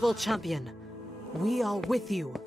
evil, champion. We are with you.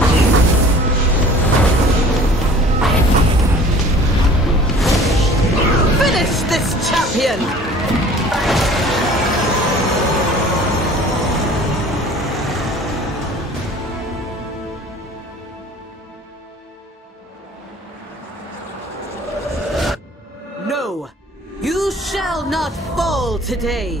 Fall today!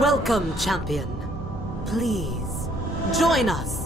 Welcome, champion. Please, join us.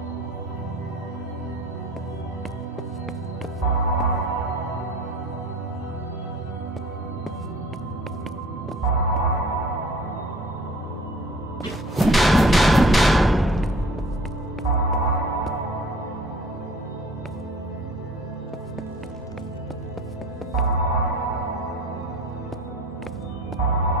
Bye.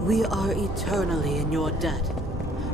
We are eternally in your debt.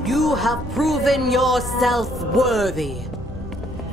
You have proven yourself worthy.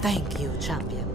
Thank you, champion.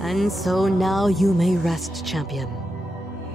And so now you may rest, champion.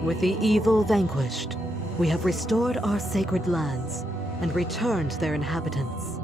With the evil vanquished, we have restored our sacred lands and returned their inhabitants.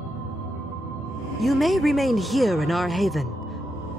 You may remain here in our haven,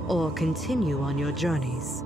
or continue on your journeys.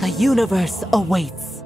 The universe awaits.